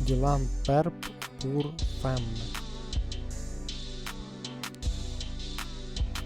Ділан Перп Пур Фемме.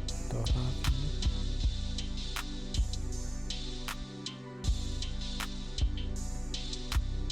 Фотографії.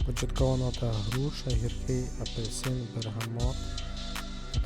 Початкова нота груша, гіркий апельсин, бергамот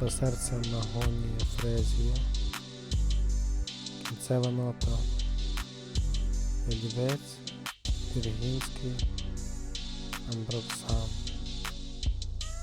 та серце магонія, фрезія. Кінцева нота Олівець, Віргінський, Амброксан,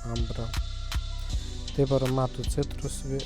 Амбра. Тип аромату цитрусові,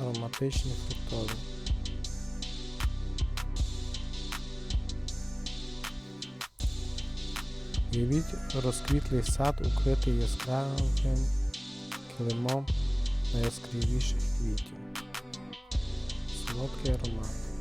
ароматичні фруктові. Уявіть розквітлий сад, укритий яскравим килимом найяскравіших квітів. Солодкий аромат.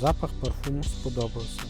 Запах парфуму сподобався.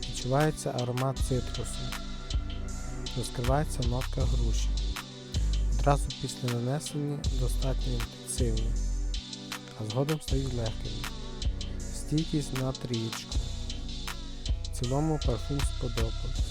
Відчувається аромат цитрусу. Розкривається нотка груші. Одразу після нанесення достатньо інтенсивні, а згодом стають легкими. Стійкість на трієчку. В цілому парфум сподобався.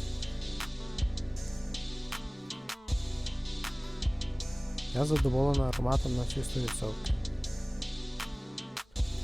Я задоволена ароматом на 600%.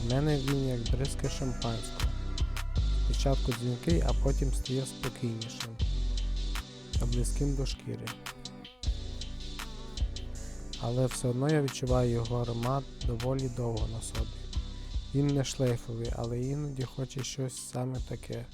Для мене він як бризка шампанського. Спочатку дзвінкий, а потім стає спокійнішим та близьким до шкіри. Але все одно я відчуваю його аромат доволі довго на собі. Він не шлейфовий, але іноді хоче щось саме таке.